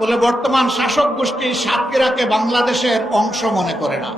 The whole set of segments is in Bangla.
বলে বর্তমান শাসক গোষ্ঠী সাতক্ষীরাকে বাংলাদেশের অংশ মনে করে না।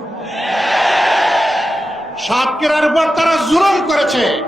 সাতক্ষীরার উপর তারা জুলুম করেছে।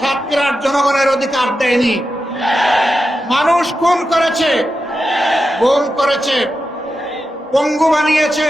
সাতক্ষীরার জনগণের অধিকার দেয়নি। মানুষ খুন করেছে। গুম করেছে। পঙ্গু বানিয়েছে।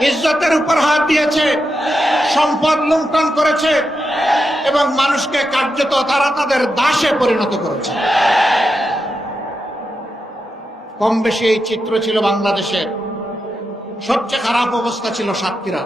ইজ্জতের উপর হাত দিয়েছে। সম্পদ লুণ্ঠন করেছে। এবং মানুষকে কার্যত তারা তাদের দাসে পরিণত করেছে। কম বেশি এই চিত্র ছিল বাংলাদেশের। সবচেয়ে খারাপ অবস্থা ছিল সাতক্ষীরা।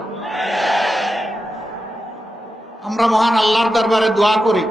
আমরা মহান আল্লাহর দরবারে দোয়া করি।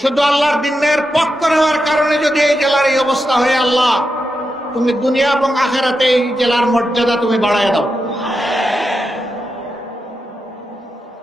শুধু আল্লাহর দিনের পক্ষ নেওয়ার কারণে যদি এই জেলার এই অবস্থা হয়ে আল্লাহ, তুমি দুনিয়া এবং আখেরাতে এই জেলার মর্যাদা তুমি বাড়ায় দাও।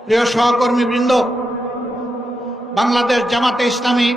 প্রিয় সহকর্মী বৃন্দ বাংলাদেশ জামাতে ইসলামী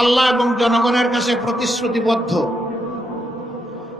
আল্লাহ এবং জনগণের কাছে প্রতিশ্রুতিবদ্ধ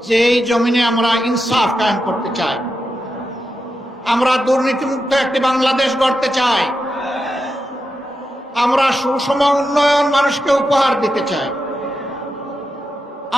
যে এই জমিনে আমরা ইনসাফ কায়েম করতে চাই। আমরা দুর্নীতিমুক্ত একটি বাংলাদেশ গড়তে চাই। আমরা সুষম উন্নয়ন মানুষকে উপহার দিতে চাই।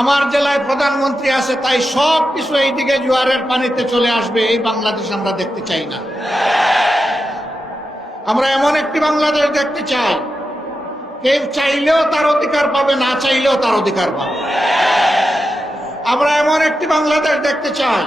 আমার জেলায় প্রধানমন্ত্রী আছে, তাই সব কিছু এইদিকে জোয়ারের পানিতে চলে আসবে, এই বাংলাদেশ আমরা দেখতে চাই না। আমরা এমন একটি বাংলাদেশ দেখতে চাই কেউ চাইলেও তার অধিকার পাবে, না চাইলেও তার অধিকার পাবে। আমরা এমন একটি বাংলাদেশ দেখতে চাই,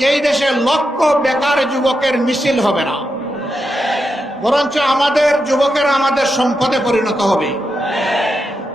যেই দেশে লক্ষ বেকার যুবকের মিছিল হবে না। বরঞ্চ আমাদের যুবকেরা আমাদের সম্পদে পরিণত হবে।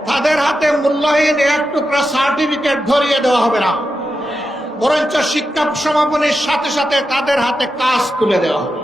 তাদের হাতে মূল্যহীন এক টুকরা সার্টিফিকেট ধরিয়ে দেওয়া হবে না। বরঞ্চ শিক্ষা সমাপনীর সাথে সাথে তাদের হাতে কাজ তুলে দেওয়া হবে।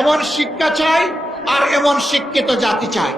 এমন শিক্ষা চাই আর এমন শিক্ষিত জাতি চাই।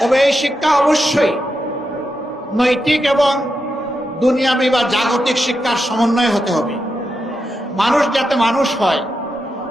তবে এই শিক্ষা অবশ্যই নৈতিক এবং দুনিয়াবী বা জাগতিক শিক্ষার সমন্বয় হতে হবে। মানুষ যাতে মানুষ হয়,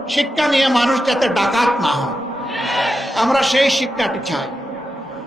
শিক্ষা নিয়ে মানুষ যাতে ডাকাত না হয়। আমরা সেই শিক্ষাটি চাই।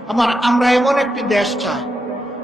আমার, আমরা এমন একটি দেশ চাই।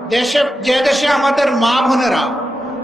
দেশে, যে দেশে আমাদের মা বোনেরা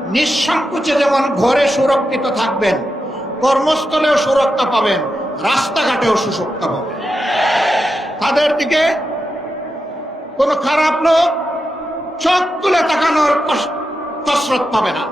নিঃসংকোচে যেমন ঘরে সুরক্ষিত থাকবেন, কর্মস্থলেও সুরক্ষা পাবেন, রাস্তাঘাটেও সুরক্ষা পাবেন। তাদের দিকে কোনো খারাপ লোক চোখ তুলে তাকানোর কসরত পাবে না।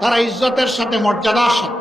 তারা ইজ্জতের সাথে, মর্যাদার সাথে,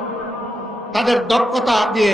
তাদের দক্ষতা দিয়ে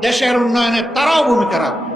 দেশের উন্নয়নে তারাও ভূমিকা রাখবে।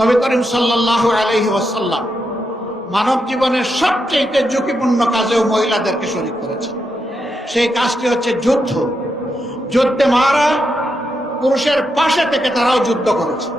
নবী করিম সাল্লাহ আলহি ওয়াসাল্লাম মানব জীবনের সবচেয়ে ঝুঁকিপূর্ণ কাজেও মহিলাদেরকে শরিক করেছে সেই কাজটি হচ্ছে যুদ্ধ। যুদ্ধে মারা পুরুষের পাশে থেকে তারাও যুদ্ধ করেছে।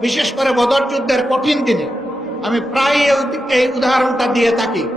বিশেষ করে বদর যুদ্ধের কঠিন দিনে আমি প্রায় এই- উদাহরণটা দিয়ে থাকি।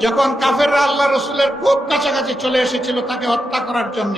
যখন কাফেররা আল্লাহ রসুলের খুব কাছাকাছি চলে এসেছিল তাকে হত্যা করার জন্য,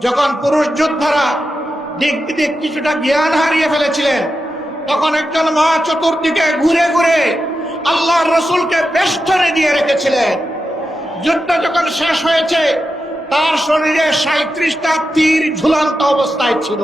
যখন পুরুষ যোদ্ধারা দিক বিদিক কিছুটা জ্ঞান হারিয়ে ফেলেছিলেন, তখন একজন মা চতুর্দিকে ঘুরে ঘুরে আল্লাহ রসুলকে বেষ্টনে দিয়ে রেখেছিলেন। যুদ্ধ যখন শেষ হয়েছে তার শরীরে সাঁত্রিশটা তীর ঝুলন্ত অবস্থায় ছিল।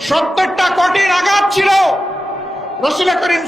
সত্তরটা কঠিন আঘাত ছিল। রসুল করিম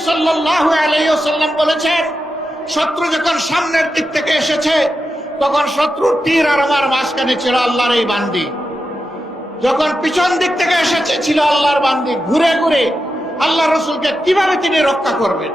আলাইসাল্লাম বলেছেন, শত্রু যখন সামনের দিক থেকে এসেছে, তখন শত্রুর তীর আর আমার মাঝখানে ছিল আল্লাহর এই বান্দি। যখন পিছন দিক থেকে এসেছে, ছিল আল্লাহর বান্দি। ঘুরে ঘুরে আল্লাহ রসুলকে কীভাবে তিনি রক্ষা করবেন?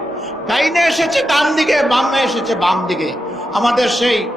ডাইনে এসেছে, ডান দিকে, বামে এসেছে, বাম দিকে। আমাদের সেই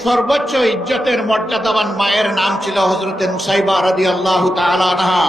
সর্বোচ্চ ইজ্জতের মর্যাদাবান মায়ের নাম ছিল হজরতে মুসাইবা রাদি আল্লাহ তালানহা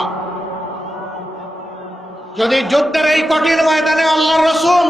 যদি যুদ্ধের এই কঠিন ময়দানে আল্লাহ রসুল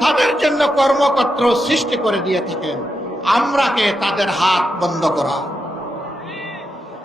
তাদের জন্য কর্মকর্ত্র সৃষ্টি করে দিয়ে থাকেন আমরাকে তাদের হাত বন্ধ করা?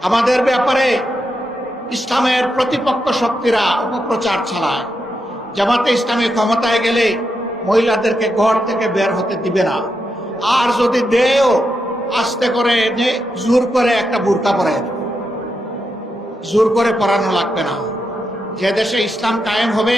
আমাদের ব্যাপারে ইসলামের প্রতিপক্ষ শক্তিরা অপপ্রচার চালায়। জামাতে ইসলামী ক্ষমতায় গেলে মহিলাদেরকে ঘর থেকে বের হতে দিবে না। আর যদি দেও আস্তে করে এনে জোর করে একটা বুরকা পরাই জোর করে পরানো লাগবে না। যে দেশে ইসলাম কায়েম হবে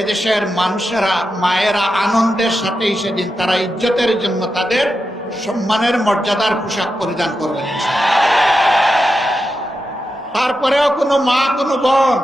এদেশের মানুষেরা, মায়েরা আনন্দের সাথে সেদিন তারা ইজ্জতের জন্য তাদের সম্মানের মর্যাদার পোশাক পরিধান করবেন। তারপরেও কোনো মা, কোনো বোন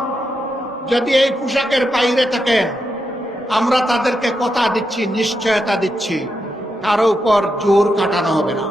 যদি এই পোশাকের বাইরে থাকেন, আমরা তাদেরকে কথা দিচ্ছি, নিশ্চয়তা দিচ্ছি, কারও উপর জোর কাটানো হবে না।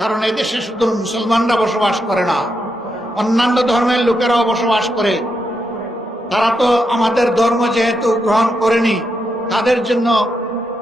কারণ এদেশে দেশে শুধু মুসলমানরা বসবাস করে না, অন্যান্য ধর্মের লোকেরাও বসবাস করে। তারা তো আমাদের ধর্ম যেহেতু গ্রহণ করেনি, তাদের জন্য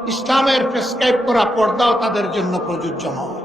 ইসলামের প্রেসক্রাইব করা পর্দাও তাদের জন্য প্রযোজ্য নয়।